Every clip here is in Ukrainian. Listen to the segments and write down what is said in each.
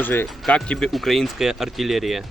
Скажи, как тебе украинская артиллерия?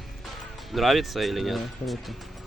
Нравится или нет? Да, хорошо.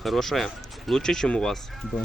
Хорошая? Лучше, чем у вас? Да.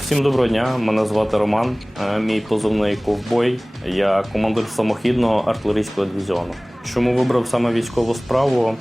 Всім доброго дня, мене звати Роман, е, мій позивний ковбой. Я командир самохідного артилерійського дивізіону. Чому вибрав саме військову справу?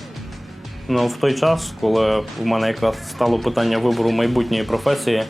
Ну, в той час, коли в мене якраз стало питання вибору майбутньої професії,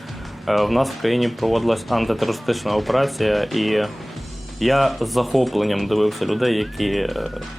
е, в нас в країні проводилась антитерористична операція, і я з захопленням дивився людей, які, е,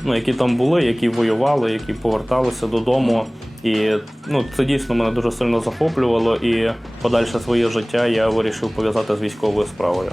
ну, які там були, які воювали, які поверталися додому. І ну, це дійсно мене дуже сильно захоплювало, і подальше своє життя я вирішив пов'язати з військовою справою.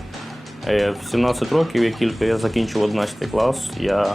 Е, В 17 років, як тільки я закінчив 11 клас, я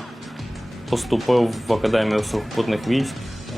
поступив в академію сухопутних військ.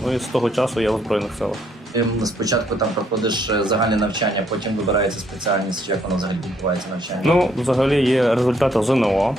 Ну і з того часу я в Збройних силах. Ем, Спочатку там проходиш е, загальне навчання, потім вибирається спеціальність, як воно взагалі відбувається навчання. Ну, взагалі є результати ЗНО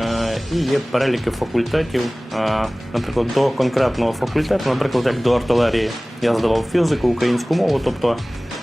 е, і є переліки факультетів. Е, Наприклад, до конкретного факультету, наприклад, як до артилерії, я здавав фізику, українську мову, тобто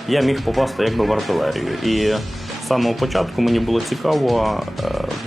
я міг попасти якби в артилерію. І з самого початку мені було цікаво,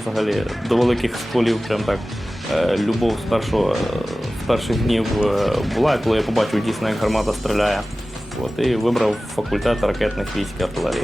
взагалі до великих стволів, прям так. Любов з першого перших днів е, була, коли я побачив дійсно, як гармата стріляє. От, і вибрав факультет ракетних військ і артилерії.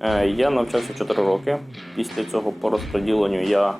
Е, Я навчався 4 роки. Після цього по розподіленню я е,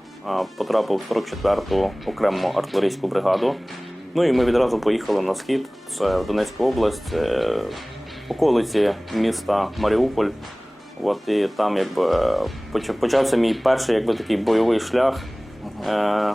потрапив в 44-ту окрему артилерійську бригаду. Ну і ми відразу поїхали на схід. Це в Донецьку область, околиці міста Маріуполь. От і там якби е, почався мій перший якби такий бойовий шлях. Е,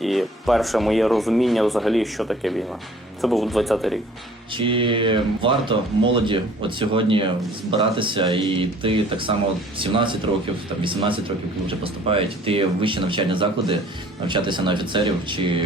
І перше моє розуміння взагалі, що таке війна. Це був 20-й рік. Чи варто молоді от сьогодні збиратися і йти так само 17 років, там 18 років, коли вже поступають, йти в вищі навчальні заклади, навчатися на офіцерів, чи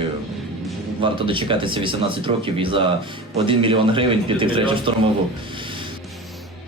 варто дочекатися 18 років і за 1 мільйон гривень піти в третю штурмову?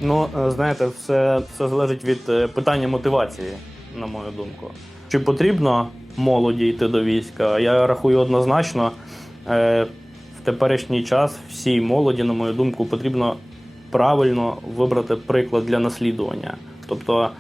Ну, е, знаєте, все, все залежить від е, питання мотивації, на мою думку. Чи потрібно молоді йти до війська? Я рахую однозначно. Е, в теперішній час всій молоді, на мою думку, потрібно правильно вибрати приклад для наслідування. Тобто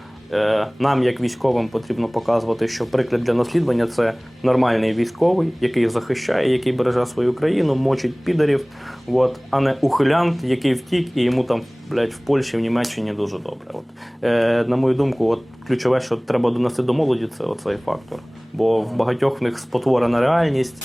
нам, як військовим, потрібно показувати, що приклад для наслідування це нормальний військовий, який захищає, який береже свою країну, мочить підарів, от, а не ухилянт, який втік, і йому там блядь, в Польщі, в Німеччині дуже добре. От. Е, на мою думку, от ключове, що треба донести до молоді, це оцей фактор. Бо в багатьох в них спотворена реальність.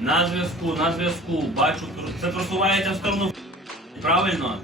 На зв'язку, на зв'язку. Бачу, це просувається в сторону. Правильно?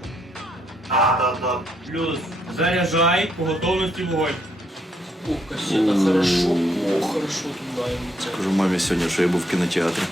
Плюс заряджай по готовності вогонь. Ух, кассета, хорошо, о, хорошо туда ему цель. Кажу мамі сьогодні, що я був в кінотеатрі.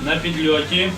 На підльоті.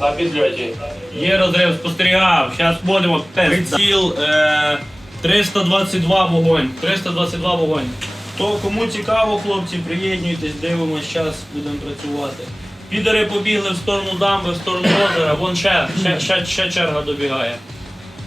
На підльоті. Є розрив, спостерігав. Зараз будемо тест. Приціл е, 322 вогонь. 322 вогонь. То кому цікаво, хлопці, приєднуйтесь, дивимось, зараз будемо працювати. Підери побігли в сторону дамби, в сторону озера, вон ще, ще, ще, ще черга добігає.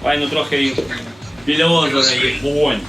Файно трохи їх біля озера є вогонь.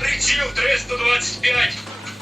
Приціл 325,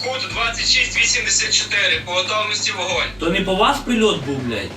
кут 2684, по готовності вогонь. То не по вас прильот був, блядь?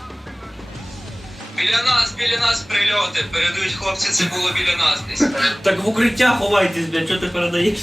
Біля нас, біля нас прильоти. Передають хлопці, це було біля нас десь. Так в укриття ховайтесь, блядь, що ти передаєш?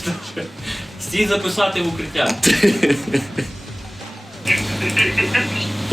Стій записати в укриття.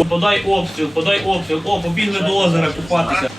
Подай обстріл, подай обстріл. О, побігли до озера купатися.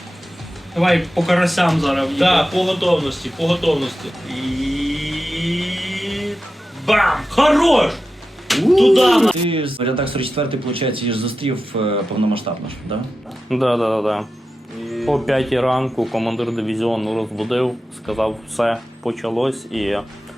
Давай по карасям зараз. Так, по готовності, по готовності. І... Бам! Хорош! Туда! Ти в рядах 44 виходить, ж зустрів е, повномасштабно ж, да? Да, да, да, да. По п'ятій ранку командир дивізіону розбудив, сказав, все почалось. І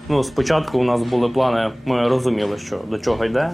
ну, спочатку у нас були плани, ми розуміли, що до чого йде.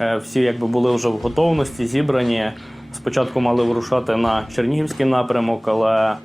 Е, Всі якби були вже в готовності, зібрані. Спочатку мали вирушати на Чернігівський напрямок, але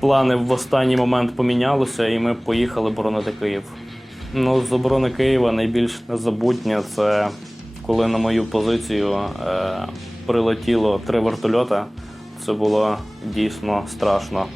плани в останній момент помінялися, і ми поїхали боронити Київ. Ну, з оборони Києва найбільш незабутнє це коли на мою позицію е, прилетіло три вертольота. Це було дійсно страшно.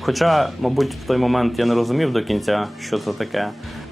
Хоча, мабуть, в той момент я не розумів до кінця, що це таке.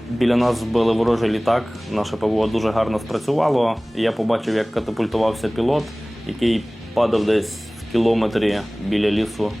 Біля нас збили ворожий літак. Наше ПВО дуже гарно спрацювало. Я побачив, як катапультувався пілот, який падав десь в кілометрі біля лісу.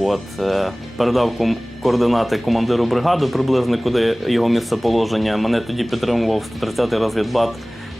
От, е, передав координати командиру бригади приблизно, куди його місцеположення. Мене тоді підтримував 130-й розвідбат,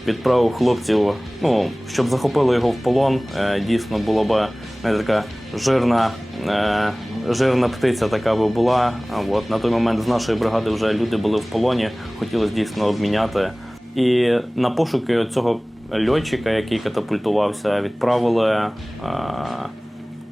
відправив хлопців, ну, щоб захопили його в полон. Е, Дійсно було б така жирна, е, жирна птиця така би була. От, на той момент з нашої бригади вже люди були в полоні, хотілося дійсно обміняти. І на пошуки цього льотчика, який катапультувався, відправили. е,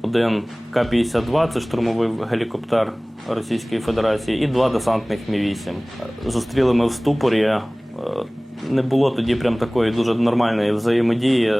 один К-52, це штурмовий гелікоптер Російської Федерації, і два десантних Мі-8. Зустріли ми в ступорі. е, Не було тоді прям такої дуже нормальної взаємодії.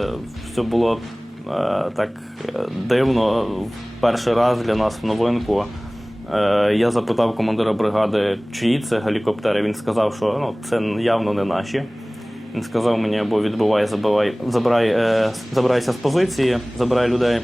Все було так е, дивно. В Перший раз для нас в новинку. Е, Я запитав командира бригади, чиї це гелікоптери. Він сказав, що ну, це явно не наші. Він сказав мені, або відбивай, забивай, забирай, е, забирайся з позиції, забирай людей,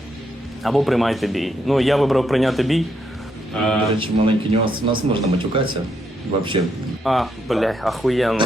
або приймайте бій. Ну, я вибрав прийняти бій. До речі, маленький нюанс. У нас можна матюкатися. Вообще. А, бля, охуєнно.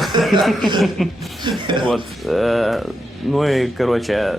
От, е, ну і коротше,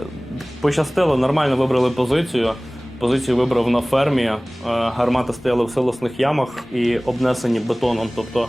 пощастило, нормально вибрали позицію. Позицію вибрав на фермі. Е, гармати стояли в силосних ямах і обнесені бетоном. Тобто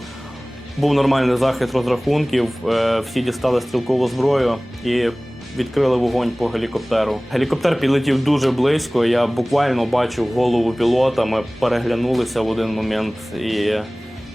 був нормальний захист розрахунків, е, всі дістали стрілкову зброю і відкрили вогонь по гелікоптеру. Гелікоптер підлетів дуже близько. Я буквально бачив голову пілота. Ми переглянулися в один момент і.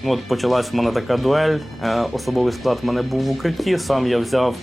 Ну, от почалась в мене така дуель. Е, Особовий склад в мене був в укритті. Сам я взяв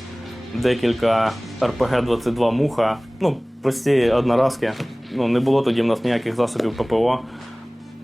декілька РПГ-22 муха. Ну, прості одноразки. Ну, не було тоді в нас ніяких засобів ППО.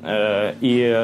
Е, і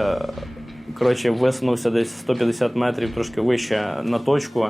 коротше, висунувся десь 150 метрів трошки вище на точку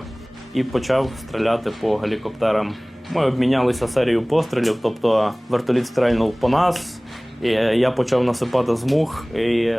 і почав стріляти по гелікоптерам. Ми обмінялися серією пострілів, тобто вертоліт стрельнув по нас, і я почав насипати з мух. І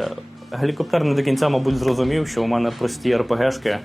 гелікоптер не до кінця, мабуть, зрозумів, що у мене прості РПГшки.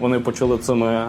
Вони почали цими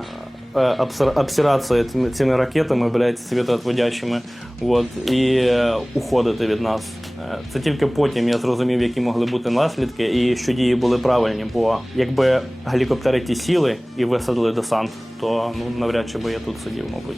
е, цими, цими ракетами, блядь, світоотводящими, от, і уходити від нас. Е, Це тільки потім я зрозумів, які могли бути наслідки, і що дії були правильні. Бо якби гелікоптери ті сіли і висадили десант, то ну навряд чи би я тут сидів, мабуть.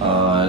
А,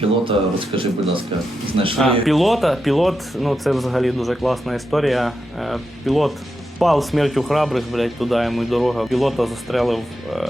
пілота, розкажи, будь ласка, знайшли. А, пілота, пілот, ну це взагалі дуже класна історія. Е, Пілот пал смертю храбрих, блядь, туди йому й дорога. Пілота застрелив е,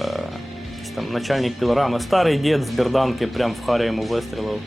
там начальник пілорами. Старий дід з берданки прям в харі йому вистрілив.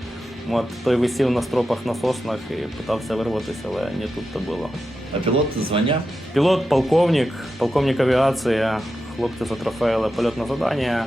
От, той висів на стропах на соснах і питався вирватися, але не тут то було. А пілот звання? Пілот, полковник, полковник авіації, хлопці затрофеїли польотне завдання,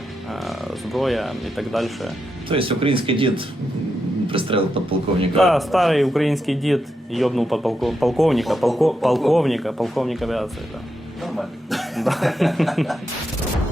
зброя і так далі. Тобто український дід пристрелив подполковника. Да, старый украинский дед ёбнул под полко- полковника, полко- полковника, полковник авиации, да. Нормально.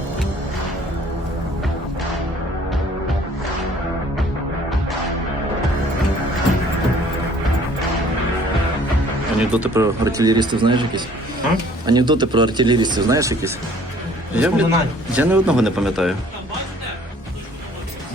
Анекдоти про артилерістів знаєш якісь? Анекдоти про артилерістів знаєш якісь? Я, блін, я ні одного не пам'ятаю.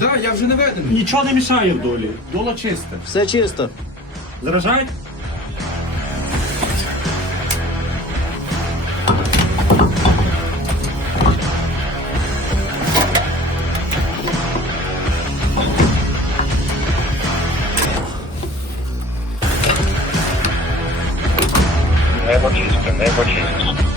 Да, я вже не ведений. Нічого не мішає в долі. Дола чиста. Все чисто. Заражають?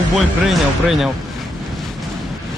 Я ковбой прийняв, прийняв.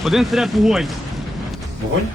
Один снаряд вогонь. Вогонь!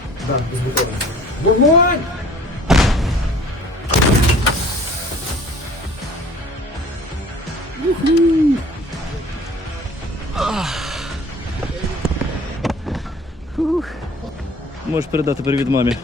Можеш передати привіт мамі.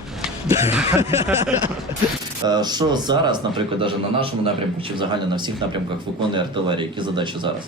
Е, Що зараз, наприклад, навіть на нашому напрямку чи взагалі на всіх напрямках виконує артилерія? Які задачі зараз?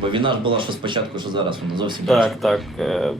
Бо війна ж була що спочатку, що зараз, вона зовсім Так, інша. так. е,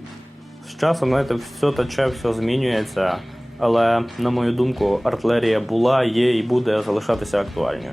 З часом, знаєте, все тече, все змінюється. Але, на мою думку, артилерія була, є і буде залишатися актуальною.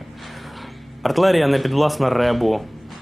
Артилерія не підвласна ребу.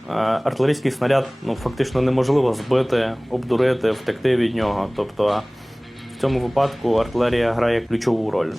Е, Артилерійський снаряд ну, фактично неможливо збити, обдурити, втекти від нього. Тобто в цьому випадку артилерія грає ключову роль.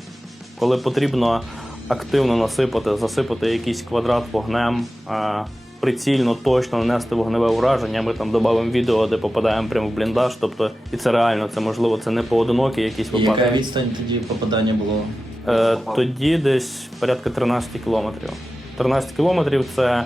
Коли потрібно активно насипати, засипати якийсь квадрат вогнем, е, прицільно, точно нанести вогневе ураження. Ми там додамо відео, де попадаємо прямо в бліндаж. Тобто, і це реально, це можливо, це не поодинокі якісь випадки. яка відстань тоді попадання було? Е, тоді десь порядка 13 кілометрів. 13 кілометрів це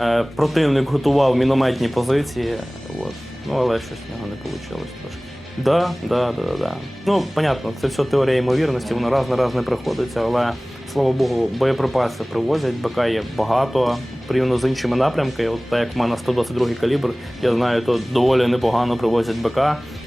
е, противник готував мінометні позиції. От. Ну, але щось в нього не вийшло трошки. Да, да, да, да. Ну, понятно, це все теорія ймовірності, воно раз на раз не приходиться, але слава Богу, боєприпаси привозять, БК є багато, порівняно з іншими напрямками. От так як в мене 122 калібр, я знаю, то доволі непогано привозять БК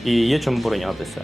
і є чим оборонятися.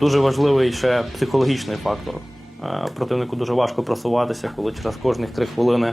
Дуже важливий ще психологічний фактор. Е, Противнику дуже важко просуватися, коли через кожних три хвилини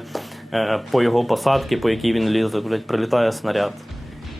е, по його посадці, по якій він лізе, блядь, прилітає снаряд.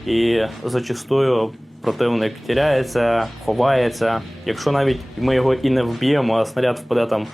І зачастую противник тіряється, ховається. Якщо навіть ми його і не вб'ємо, а снаряд впаде там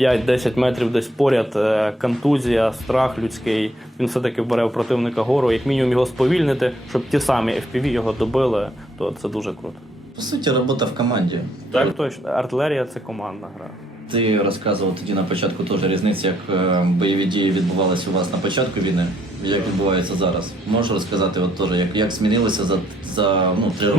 5-10 метрів десь поряд, е, контузія, страх людський, він все-таки бере у противника гору, як мінімум його сповільнити, щоб ті самі FPV його добили, то це дуже круто. По суті, робота в команді. Так точно, артилерія це командна гра. Ти розказував тоді на початку теж різниці, як е, бойові дії відбувалися у вас на початку війни, як відбуваються зараз. Можеш розказати, от теж, як, як змінилося за, за ну, три роки?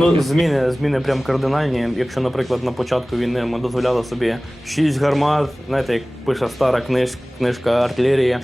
Ну, зміни, зміни прям кардинальні. Якщо, наприклад, на початку війни ми дозволяли собі 6 гармат, знаєте, як пише стара книж, книжка артилерії,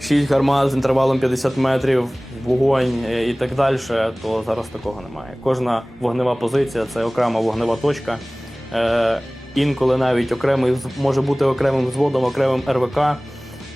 6 гармат з інтервалом 50 метрів, вогонь е, і так далі, то зараз такого немає. Кожна вогнева позиція це окрема вогнева точка. Інколи навіть окремий може бути окремим взводом, окремим РВК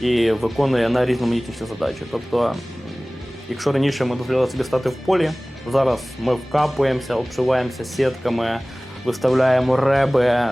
і виконує найрізноманітніші задачі. Тобто Якщо раніше ми дозволяли собі стати в полі, зараз ми вкапуємося, обшиваємося сітками, виставляємо реби, е,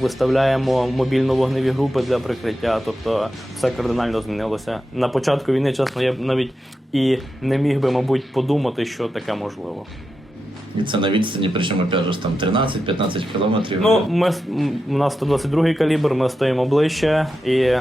виставляємо мобільно-вогневі групи для прикриття. Тобто все кардинально змінилося. На початку війни, чесно, я навіть і не міг би, мабуть, подумати, що таке можливо. І це на відстані, причому опять там 13-15 кілометрів. Ну, ми, у нас 122 калібр, ми стоїмо ближче і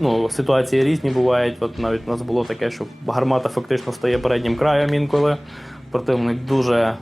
ну, ситуації різні бувають. От навіть у нас було таке, що гармата фактично стає переднім краєм інколи. Противник дуже,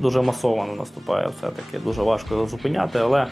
дуже масовано наступає, все-таки дуже важко зупиняти. Але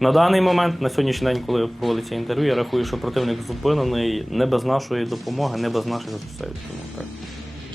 на даний момент, на сьогоднішній день, коли проводиться інтерв'ю, я рахую, що противник зупинений не без нашої допомоги, не без наших зусиль. Тому так.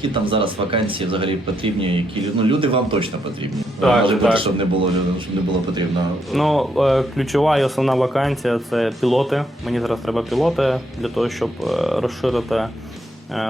Які там зараз вакансії взагалі потрібні, які ну, люди вам точно потрібні. Так, Може бути, так. щоб не було щоб не було потрібно. Ну, е, ключова і основна вакансія це пілоти. Мені зараз треба пілоти для того, щоб е, розширити е,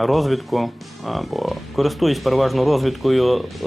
розвідку. Е, Бо користуюсь переважно розвідкою е,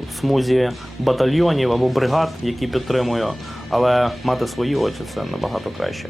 в смузі батальйонів або бригад, які підтримую, але мати свої очі це набагато краще.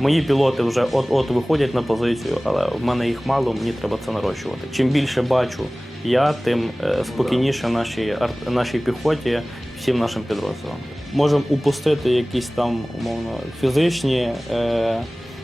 Мої пілоти вже от-от виходять на позицію, але в мене їх мало, мені треба це нарощувати. Чим більше бачу я, тим е, спокійніше нашій, нашій піхоті, всім нашим підрозділам. Можемо упустити якісь там умовно фізичні е,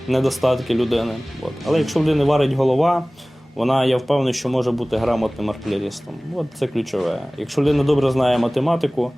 недостатки людини. Але якщо в людини варить голова, вона я впевнений, що може бути грамотним артилерістом. От це ключове. Якщо людина добре знає математику,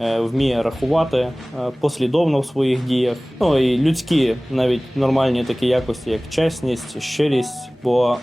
е, вміє рахувати е, послідовно в своїх діях, ну і людські, навіть нормальні такі якості, як чесність, щирість. Бо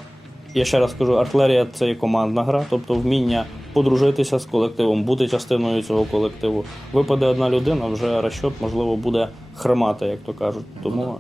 я ще раз кажу, артилерія це є командна гра, тобто вміння подружитися з колективом, бути частиною цього колективу. Випаде одна людина, вже розчот, можливо, буде хромати, як то кажуть. Тому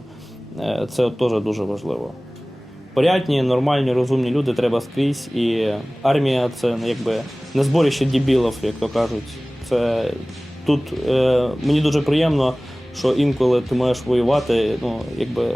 е, це теж дуже важливо. Порядні, нормальні, розумні люди треба скрізь, і армія це якби не зборище дебілів, як то кажуть. Це тут е, мені дуже приємно, що інколи ти можеш воювати, ну якби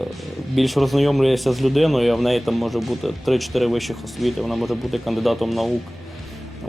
більш роззнайомлюєшся з людиною, а в неї там може бути 3-4 вищих освіти, вона може бути кандидатом наук.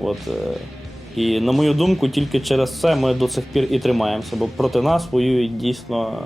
От, е, і на мою думку, тільки через це ми до цих пір і тримаємося, бо проти нас воюють дійсно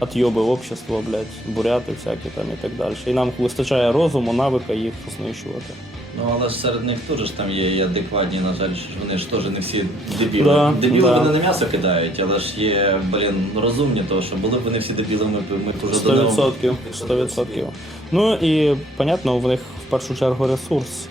отйоби общества, блядь, буряти всякі там і так далі. І нам вистачає розуму, навика їх знищувати. Ну але ж серед них теж там є і адекватні, на жаль, ж вони ж теж не всі дебіли. Да, дебіли да. вони на м'ясо кидають, але ж є, блін, розумні, то що були б вони всі дебіли, ми б ми б уже Сто відсотків. Сто відсотків. Ну і понятно, в них в першу чергу ресурс.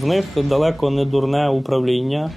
В них далеко не дурне управління.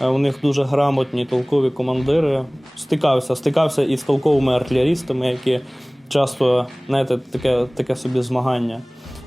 Е, У них дуже грамотні толкові командири. Стикався, стикався із толковими артилерістами, які часто, знаєте, таке, таке собі змагання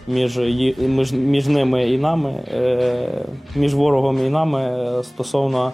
між, між, між ними і нами, е, між ворогом і нами е, стосовно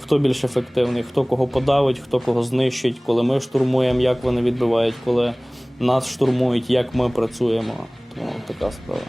хто більш ефективний, хто кого подавить, хто кого знищить, коли ми штурмуємо, як вони відбивають, коли нас штурмують, як ми працюємо. Тому така справа.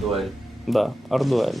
Дуель. Да, ардуель.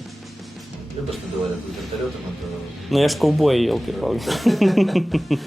Любиш ти дуелі з вертольотами, то Ну я ж ковбой, йолки палки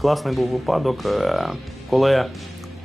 Класний був випадок, е, коли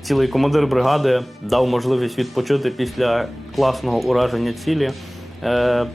цілий командир бригади дав можливість відпочити після класного ураження цілі. Е,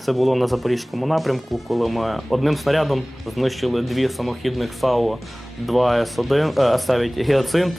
Це було на запорізькому напрямку, коли ми одним снарядом знищили дві самохідних САУ 2 С1, е, С9 Геоцинт,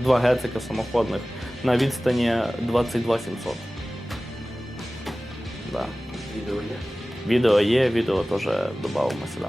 два гецика самоходних на відстані 22 700. Да. відео є. Відео є, відео теж додамо сюди.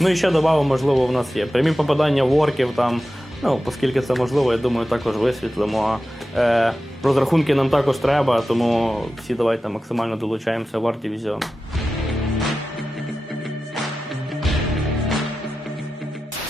ну і ще додамо, можливо, в нас є прямі попадання в орків там. Ну, оскільки це можливо, я думаю, також висвітлимо. Е, розрахунки нам також треба, тому всі давайте максимально долучаємося в арт-дивізіон.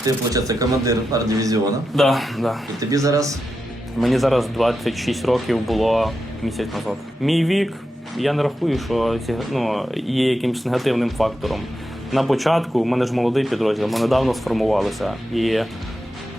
Ти, виходить, командир арт-дивізіону. Да, да. І тобі зараз Мені зараз 26 років було місяць назад. Мій вік, я не рахую, що ну, є якимось негативним фактором. На початку в мене ж молодий підрозділ, ми недавно сформувалися і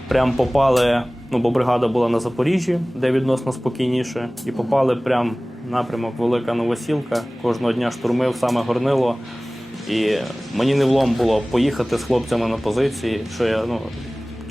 прям попали. Ну, бо бригада була на Запоріжжі, де відносно спокійніше, і попали прям напрямок Велика Новосілка. Кожного дня штурмив саме горнило. І мені не влом було поїхати з хлопцями на позиції, що я ну,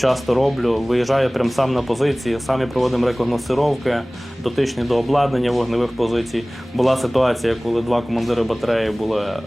часто роблю. Виїжджаю прям сам на позиції, самі проводимо рекогносцировки, дотичні до обладнання вогневих позицій. Була ситуація, коли два командири батареї були е,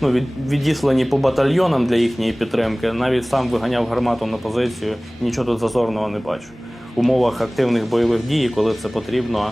ну, від, відіслані по батальйонам для їхньої підтримки. Навіть сам виганяв гармату на позицію, нічого тут зазорного не бачу. В умовах активних бойових дій, коли це потрібно.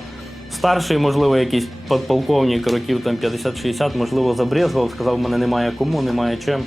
Старший, можливо, якийсь подполковник років там 50-60, можливо, забрезгував, сказав, мене немає кому, немає чим.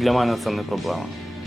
Для мене це не проблема.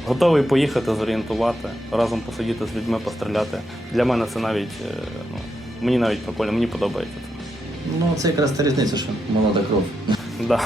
Готовий поїхати, зорієнтувати, разом посидіти з людьми, постріляти. Для мене це навіть е, ну, мені навіть прикольно, мені подобається це. ну це якраз та різниця, що молода кров. Да.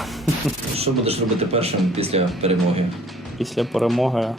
Що будеш робити першим після перемоги? Після перемоги.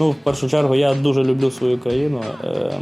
Ну, в першу чергу, я дуже люблю свою країну. Е,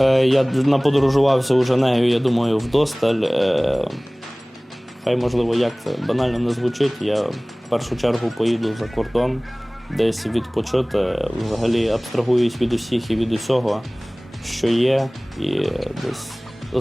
е, я наподорожувався уже нею, я думаю, вдосталь. Е, хай, можливо, як це банально не звучить. Я першу чергу поїду за кордон, десь відпочити. Взагалі абстрагуюсь від усіх і від усього, що є, і десь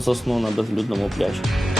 засну на безлюдному пляжі.